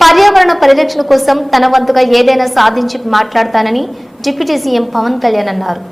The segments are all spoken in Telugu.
పర్యావరణ పరిరక్షణ కోసం తన వంతుగా ఏదైనా సాధించి మాట్లాడతానని డిప్యూటీ సీఎం పవన్ కళ్యాణ్ అన్నారు.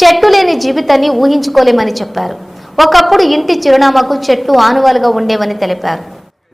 చెట్టు లేని జీవితాన్ని ఊహించుకోలేమని చెప్పారు. ఒకప్పుడు ఇంటి చిరునామాకు చెట్లు ఆనువాలుగా ఉండేవని తెలిపారు.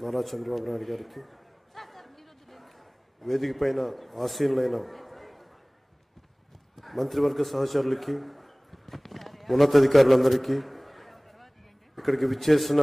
నారా చంద్రబాబు నాయుడు గారికి వేదిక పైన ఆసీనులైన మంత్రివర్గ సహచరులకి ఉన్నతాధికారులందరికీ ఇక్కడికి విచ్చేసిన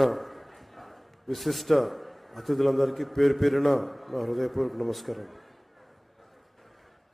విశిష్ట అతిథులందరికీ పేరు పేరున నా హృదయపూర్వక నమస్కారం.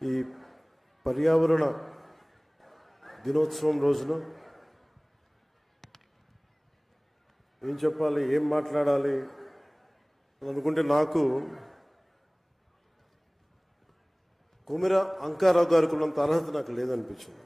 ఈ పర్యావరణ దినోత్సవం రోజున ఏం చెప్పాలి ఏం మాట్లాడాలి అని అనుకుంటే నాకు కుమిర అంకారావు గారికి ఉన్నంత అర్హత నాకు లేదనిపించింది.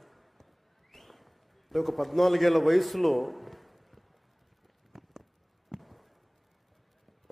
ఒక పద్నాలుగేళ్ళ వయసులో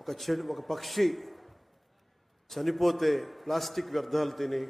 ఒక చెడు ఒక పక్షి చనిపోతే ప్లాస్టిక్ వ్యర్థాలు తిని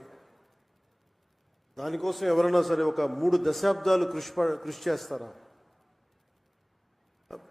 దానికోసం ఎవరైనా సరే ఒక మూడు దశాబ్దాలు కృషి కృషి చేస్తారా?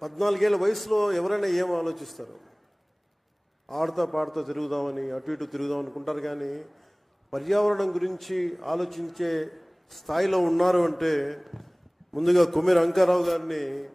పద్నాలుగేళ్ళ వయసులో ఎవరైనా ఏం ఆలోచిస్తారు? ఆడుతా పాడుతా తిరుగుదామని అటు ఇటు తిరుగుదాం అనుకుంటారు కానీ పర్యావరణం గురించి ఆలోచించే స్థాయిలో ఉన్నారు అంటే ముందుగా కుమీర్ అంకారావు గారిని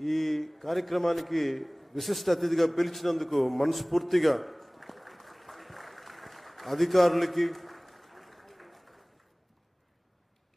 ఈ కార్యక్రమానికి విశిష్ట అతిథిగా పిలిచినందుకు మనస్ఫూర్తిగా అధికారులకి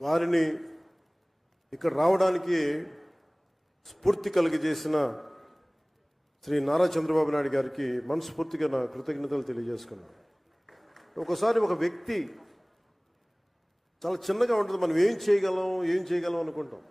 వారిని ఇక్కడ రావడానికి స్ఫూర్తి కలిగజేసిన శ్రీ నారా చంద్రబాబు నాయుడు గారికి మనస్ఫూర్తిగా నా కృతజ్ఞతలు తెలియజేసుకున్నాను. ఒకసారి ఒక వ్యక్తి చాలా చిన్నగా ఉంటుంది మనం ఏం చేయగలం ఏం చేయగలం అనుకుంటాం.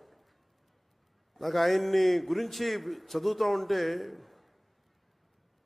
నాకు ఆయన్ని గురించి చదువుతూ ఉంటే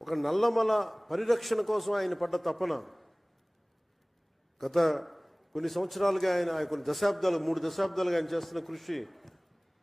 ఒక నల్లమల పరిరక్షణ కోసం ఆయన పడ్డ తపన. గత కొన్ని సంవత్సరాలుగా ఆయన ఆయన కొన్ని దశాబ్దాలు మూడు దశాబ్దాలుగా ఆయన చేస్తున్న కృషి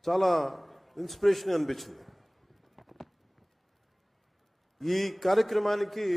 చాలా ఇన్స్పిరేషన్ అనిపించింది. ఈ కార్యక్రమానికి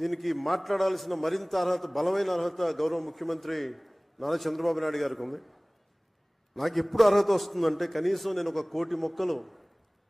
దీనికి మాట్లాడాల్సిన మరింత అర్హత బలమైన అర్హత గౌరవ ముఖ్యమంత్రి నారా చంద్రబాబు నాయుడు గారికి ఉంది. నాకు ఎప్పుడు అర్హత వస్తుందంటే కనీసం నేను ఒక కోటి మొక్కలు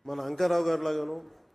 మన అంకారావు గారి లాగాను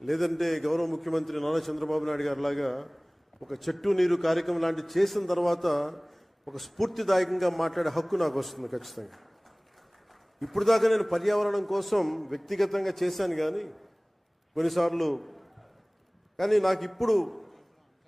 లేదంటే గౌరవ ముఖ్యమంత్రి నారా చంద్రబాబు నాయుడు గారు లాగా ఒక చెట్టు నీరు కార్యక్రమం లాంటివి చేసిన తర్వాత ఒక స్ఫూర్తిదాయకంగా మాట్లాడే హక్కు నాకు వస్తుంది ఖచ్చితంగా. ఇప్పుడు దాకా నేను పర్యావరణం కోసం వ్యక్తిగతంగా చేశాను కానీ కొన్నిసార్లు కానీ నాకు ఇప్పుడు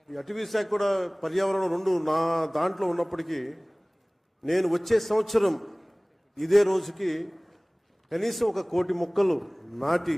ఈ అటవీ శాఖ కూడా పర్యావరణం రెండు నా దాంట్లో ఉన్నప్పటికీ నేను వచ్చే సంవత్సరం ఇదే రోజుకి కనీసం ఒక కోటి మొక్కలు నాటి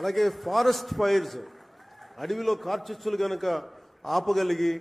అలాగే ఫారెస్ట్ ఫైర్స్ అడవిలో కార్చిచ్చులు కనుక ఆపగలిగి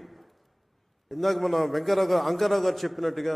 ఇందాక మన వెంకరావు గారు అంకారావు గారు చెప్పినట్టుగా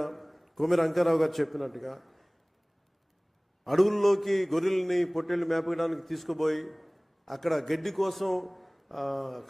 కొమిర అంకారావు గారు చెప్పినట్టుగా అడవుల్లోకి గొర్రెల్ని పొట్టెళ్ళు మేపడానికి తీసుకుపోయి అక్కడ గడ్డి కోసం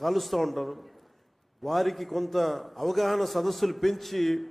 కాలుస్తూ ఉంటారు. వారికి కొంత అవగాహన సదస్సులు పెంచి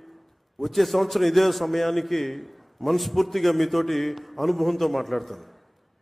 వచ్చే సంవత్సరం ఇదే సమయానికి మనస్ఫూర్తిగా మీతోటి అనుభవంతో మాట్లాడతాను.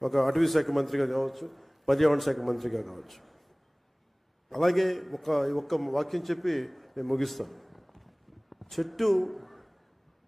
ఒక అటవీ శాఖ మంత్రిగా కావచ్చు పర్యావరణ శాఖ మంత్రిగా కావచ్చు. అలాగే ఒక ఒక్క వాక్యం చెప్పి నేను ముగిస్తాను. చెట్టు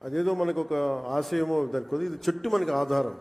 అదేదో మనకు ఒక ఆశయమో దాని కొద్ది ఇది చెట్టు మనకు ఆధారం.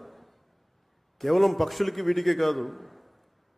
కేవలం పక్షులకి వీటికే కాదు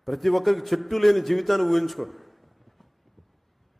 ప్రతి ఒక్కరికి చెట్టు లేని జీవితాన్ని ఊహించుకోండి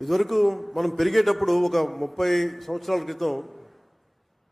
ఇదివరకు మనం పెరిగేటప్పుడు ఒక ముప్పై సంవత్సరాల క్రితం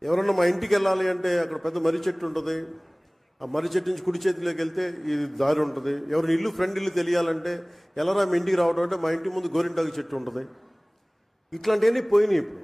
ఎవరన్నా మా ఇంటికి వెళ్ళాలి అంటే అక్కడ పెద్ద మర్రి చెట్టు ఉంటుంది. ఆ మర్రి చెట్టు నుంచి కుడి చేతిలోకి వెళ్తే ఇది దారి ఉంటుంది. ఎవరిని ఇల్లు ఫ్రెండ్ ఇల్లు తెలియాలంటే ఎలారా మీ ఇంటికి రావడం అంటే మా ఇంటి ముందు గోరింటాకు చెట్టు ఉంటుంది. ఇట్లాంటివన్నీ పోయినాయి ఇప్పుడు.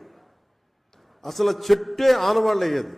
అసలు చెట్టే ఆనవాళ్ళు అయ్యేది.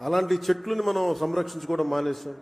అలాంటి చెట్లని మనం సంరక్షించుకోవడం మానేసాం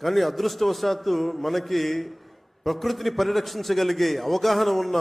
కానీ అదృష్టవశాత్తు మనకి ప్రకృతిని పరిరక్షించగలిగే అవగాహన ఉన్న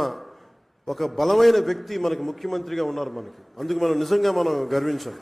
ఒక బలమైన వ్యక్తి మనకి ముఖ్యమంత్రిగా ఉన్నారు మనకి. అందుకు మనం నిజంగా మనం గర్వించాలి.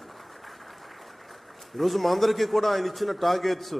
ఈరోజు మా అందరికీ కూడా ఆయన ఇచ్చిన టార్గెట్స్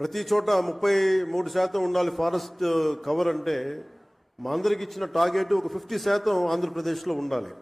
ప్రతి చోట ముప్పై మూడు శాతం ఉండాలి ఫారెస్ట్ కవర్ అంటే మా అందరికి ఇచ్చిన టార్గెట్ ఒక ఫిఫ్టీ శాతం ఆంధ్రప్రదేశ్లో ఉండాలి.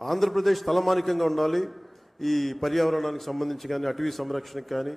ఆంధ్రప్రదేశ్ తలమానికంగా ఉండాలి. ఈ పర్యావరణానికి సంబంధించి కానీ అటవీ సంరక్షణకు కానీ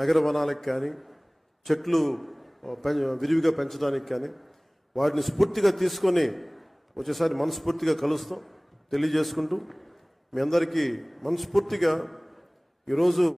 నగర వనాలకు కానీ చెట్లు విరివిగా పెంచడానికి కానీ వాటిని స్ఫూర్తిగా తీసుకొని వచ్చేసారి మనస్ఫూర్తిగా కలుస్తాం. తెలియజేసుకుంటూ మీ అందరికీ మనస్ఫూర్తిగా ఈరోజు